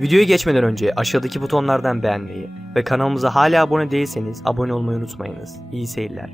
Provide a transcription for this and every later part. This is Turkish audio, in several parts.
Videoya geçmeden önce aşağıdaki butonlardan beğenmeyi ve kanalımıza hala abone değilseniz abone olmayı unutmayınız. İyi seyirler.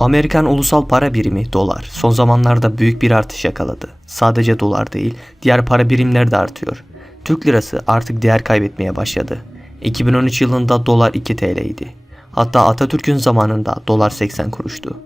Amerikan ulusal para birimi dolar son zamanlarda büyük bir artış yakaladı. Sadece dolar değil, diğer para birimleri de artıyor. Türk lirası artık değer kaybetmeye başladı. 2013 yılında dolar 2 TL idi. Hatta Atatürk'ün zamanında dolar 80 kuruştu.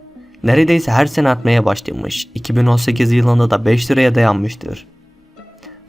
Neredeyse her sene artmaya başlamış. 2018 yılında da 5 liraya dayanmıştır.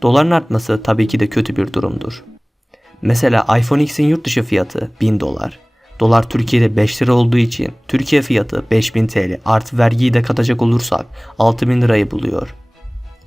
Doların artması tabii ki de kötü bir durumdur. Mesela iPhone X'in yurt dışı fiyatı 1000 dolar. Dolar Türkiye'de 5 lira olduğu için Türkiye fiyatı 5000 TL artı vergiyi de katacak olursak 6000 lirayı buluyor.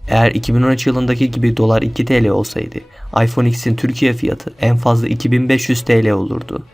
Eğer 2013 yılındaki gibi dolar 2 TL olsaydı iPhone X'in Türkiye fiyatı en fazla 2500 TL olurdu.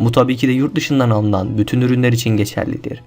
Bu tabii ki de yurt dışından alınan bütün ürünler için geçerlidir.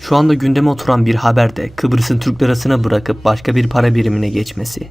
Şu anda gündeme oturan bir haber de Kıbrıs'ın Türk lirasına bırakıp başka bir para birimine geçmesi.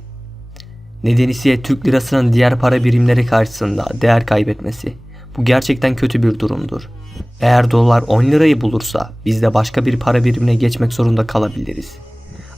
Nedeni ise Türk lirasının diğer para birimleri karşısında değer kaybetmesi. Bu gerçekten kötü bir durumdur. Eğer dolar 10 lirayı bulursa biz de başka bir para birimine geçmek zorunda kalabiliriz.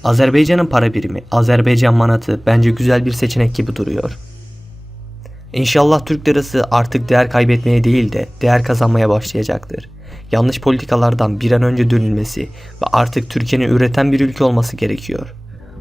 Azerbaycan'ın para birimi Azerbaycan manatı bence güzel bir seçenek gibi duruyor. İnşallah Türk lirası artık değer kaybetmeye değil de değer kazanmaya başlayacaktır. Yanlış politikalardan bir an önce dönülmesi ve artık Türkiye'nin üreten bir ülke olması gerekiyor.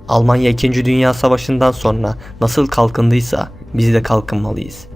Almanya 2. Dünya Savaşı'ndan sonra nasıl kalkındıysa biz de kalkınmalıyız.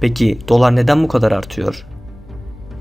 Peki dolar neden bu kadar artıyor?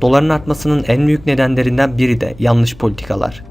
Doların artmasının en büyük nedenlerinden biri de yanlış politikalar.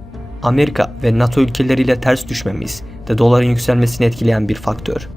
Amerika ve NATO ülkeleriyle ters düşmemiz de doların yükselmesini etkileyen bir faktör.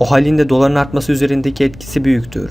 O halinde doların artması üzerindeki etkisi büyüktür.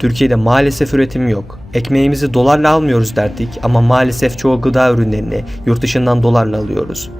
Türkiye'de maalesef üretim yok. Ekmeğimizi dolarla almıyoruz derdik ama maalesef çoğu gıda ürünlerini yurt dışından dolarla alıyoruz.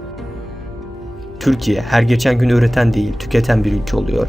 Türkiye her geçen gün üreten değil, tüketen bir ülke oluyor.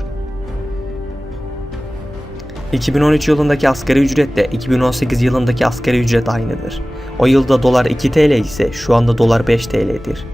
2013 yılındaki asgari ücretle 2018 yılındaki asgari ücret aynıdır. O yılda dolar 2 TL ise şu anda dolar 5 TL'dir.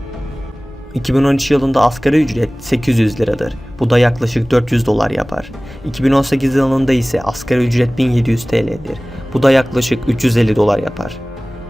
2013 yılında asgari ücret 800 liradır. Bu da yaklaşık 400 dolar yapar. 2018 yılında ise asgari ücret 1700 TL'dir. Bu da yaklaşık 350 dolar yapar.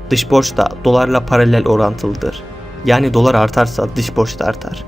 Dış borç da dolarla paralel orantılıdır. Yani dolar artarsa dış borç da artar.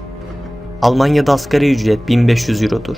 Almanya'da asgari ücret 1500 Euro'dur.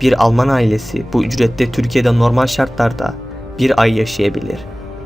Bir Alman ailesi bu ücrette Türkiye'de normal şartlarda bir ay yaşayabilir.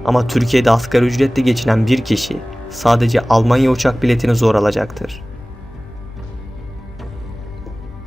Ama Türkiye'de asgari ücretle geçinen bir kişi sadece Almanya uçak biletini zor alacaktır.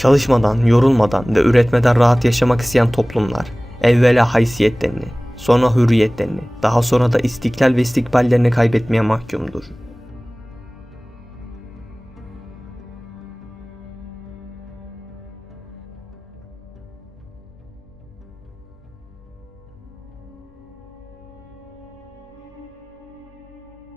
Çalışmadan, yorulmadan ve üretmeden rahat yaşamak isteyen toplumlar evvela haysiyetlerini, sonra hürriyetlerini, daha sonra da istiklal ve istikballerini kaybetmeye mahkumdur.